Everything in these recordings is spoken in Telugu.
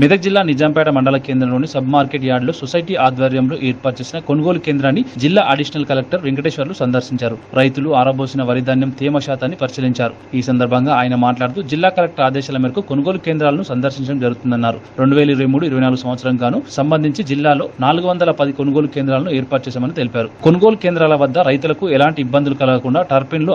మెదక్ జిల్లా నిజాంపేట మండల కేంద్రంలోని సబ్ మార్కెట్ యార్డులో సొసైటీ ఆధ్వర్యంలో ఏర్పాటు చేసిన కొనుగోలు కేంద్రాన్ని జిల్లా అడిషనల్ కలెక్టర్ వెంకటేశ్వర్లు సందర్శించారు. రైతులు ఆరబోసిన వరి ధాన్యం తేమ శాతాన్ని పరిశీలించారు. ఈ సందర్భంగా ఆయన మాట్లాడుతూ జిల్లా కలెక్టర్ ఆదేశాల మేరకు కొనుగోలు కేంద్రాలను సందర్శించడం జరుగుతుందన్నారు. రెండు వేల ఇరవై మూడు ఇరవై నాలుగు సంవత్సరం గాను సంబంధించి జిల్లాలో నాలుగు వందల పది కొనుగోలు కేంద్రాలను ఏర్పాటు చేశామని తెలిపారు. కొనుగోలు కేంద్రాల వద్ద రైతులకు ఎలాంటి ఇబ్బందులు కలగకుండా టర్పిన్లు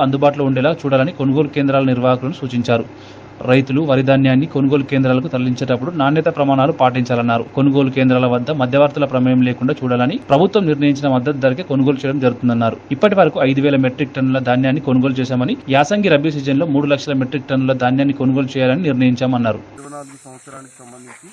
అందుబాటులో ఉండేలా చూడాలని కొనుగోలు కేంద్రాల నిర్వాహకులను సూచించారు. రైతులు వరి ధాన్యాన్ని కొనుగోలు కేంద్రాలకు తరలించేటప్పుడు నాణ్యత ప్రమాణాలు పాటించాలన్నారు. కొనుగోలు కేంద్రాల వద్ద మధ్యవర్తుల ప్రమేయం లేకుండా చూడాలని ప్రభుత్వం నిర్ణయించిన మద్దతు ధరకే కొనుగోలు చేయడం జరుగుతుందన్నారు. ఇప్పటి వరకు ఐదు వేల మెట్రిక్ టన్నుల ధాన్యాన్ని కొనుగోలు చేశామని యాసంగి రబీ సీజన్లో మూడు లక్షల మెట్రిక్ టన్నుల ధాన్యాన్ని కొనుగోలు చేయాలని నిర్ణయించామన్నారు. సంవత్సరానికి సంబంధించి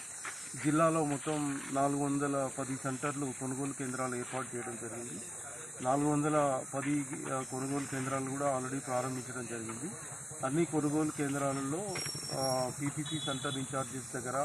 జిల్లాలో మొత్తం నాలుగు వందల పది సెంటర్లు కొనుగోలు కేంద్రాలు ఏర్పాటు చేయడం జరిగింది. నాలుగు వందల పది కొనుగోలు కేంద్రాలు కూడా ఆల్రెడీ ప్రారంభించడం జరిగింది. అన్ని కొనుగోలు కేంద్రాలలో పీపీసీ సెంటర్ ఇన్ఛార్జెస్ దగ్గర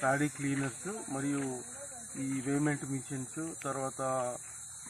ప్యాడీ క్లీనర్స్ మరియు ఈ వేమెంట్ మిషన్స్ తర్వాత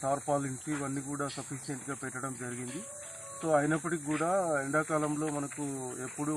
టార్పాలిన్స్ ఇవన్నీ కూడా సఫిషియెంట్గా పెట్టడం జరిగింది. సో అయినప్పటికీ కూడా ఎండాకాలంలో మనకు ఎప్పుడు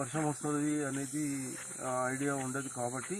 వర్షం వస్తుంది అనేది ఐడియా ఉండదు కాబట్టి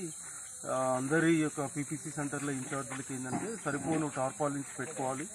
అందరి యొక్క పీపీసీ సెంటర్ల ఇన్ఛార్జీలకి ఏంటంటే సరిపోను టార్పాలిన్స్ పెట్టుకోవాలి.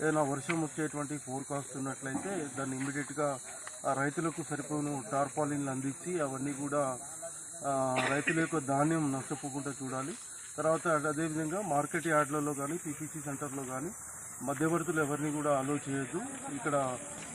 ఏదైనా వర్షం వచ్చేటువంటి ఫోర్కాస్ట్ ఉన్నట్లయితే దాన్ని ఇమీడియట్గా రైతులకు సరిపోను టార్పాలిన్లు అందించి అవన్నీ కూడా రైతుల యొక్క ధాన్యం నష్టపోకుండా చూడాలి. తర్వాత అదేవిధంగా మార్కెట్ యార్డ్లలో కానీ పీపీసీ సెంటర్లో కానీ మధ్యవర్తులు ఎవరిని కూడా అలో చేయొద్దు. ఇక్కడ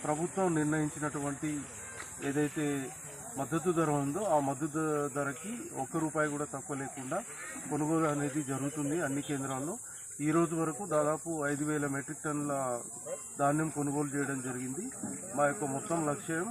ప్రభుత్వం నిర్ణయించినటువంటి ఏదైతే మద్దతు ధర ఉందో ఆ మద్దతు ధరకి ఒక్క రూపాయి కూడా తక్కువ లేకుండా కొనుగోలు అనేది జరుగుతుంది అన్ని కేంద్రాల్లో. ఈ రోజు వరకు దాదాపు ఐదు వేల మెట్రిక్ టన్నుల ధాన్యం కొనుగోలు చేయడం జరిగింది. మా యొక్క మొత్తం లక్ష్యం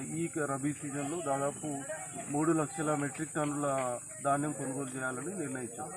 ఈ రబీ సీజన్లో దాదాపు మూడు లక్షల మెట్రిక్ టన్నుల ధాన్యం కొనుగోలు చేయాలని నిర్ణయించాం.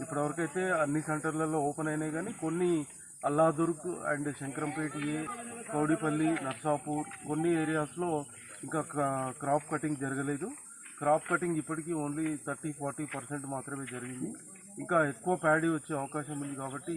ఇప్పటివరకైతే అన్ని సెంటర్లలో ఓపెన్ అయినాయి కానీ కొన్ని అల్లాదుర్గ్ అండ్ శంకరంపేట ఏ కౌడిపల్లి నర్సాపూర్ కొన్ని ఏరియాస్లో ఇంకా క్రా- క్రాప్ కటింగ్ జరగలేదు. క్రాప్ కటింగ్ ఇప్పటికీ ఓన్లీ థర్టీ ఫార్టీ పర్సెంట్ మాత్రమే జరిగింది. ఇంకా ఎక్కువ ప్యాడీ వచ్చే అవకాశం ఉంది కాబట్టి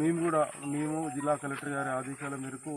మేము కూడా మేము జిల్లా కలెక్టర్ గారి ఆదేశాల మేరకు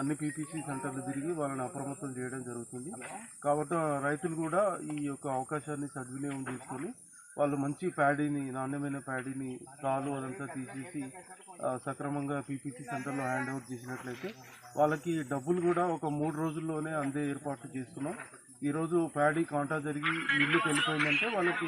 అన్ని పీపీసీ సెంటర్లు తిరిగి వాళ్ళని అప్రమత్తం చేయడం జరుగుతుంది. కాబట్టి రైతులు కూడా ఈ యొక్క అవకాశాన్ని సద్వినియోగం చేసుకొని వాళ్ళు మంచి ప్యాడీని నాణ్యమైన ప్యాడీని తాలు అదంతా తీసేసి సక్రమంగా పీపీసీ సెంటర్లో హ్యాండ్ ఓవర్ చేసినట్లయితే వాళ్ళకి డబ్బులు కూడా ఒక మూడు రోజుల్లోనే అందే ఏర్పాట్లు చేస్తున్నాం. ఈరోజు ప్యాడీ కాంటా జరిగి మిల్లుకి వెళ్ళిపోయిందంటే వాళ్ళకి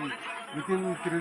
వితిన్ త్రీ